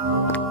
you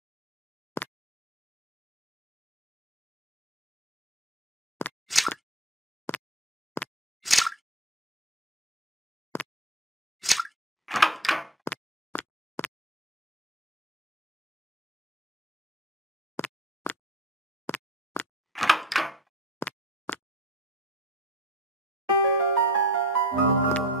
you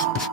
you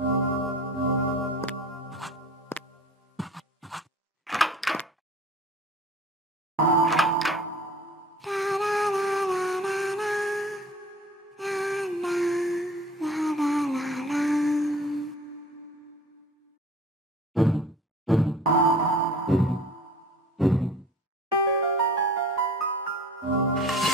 You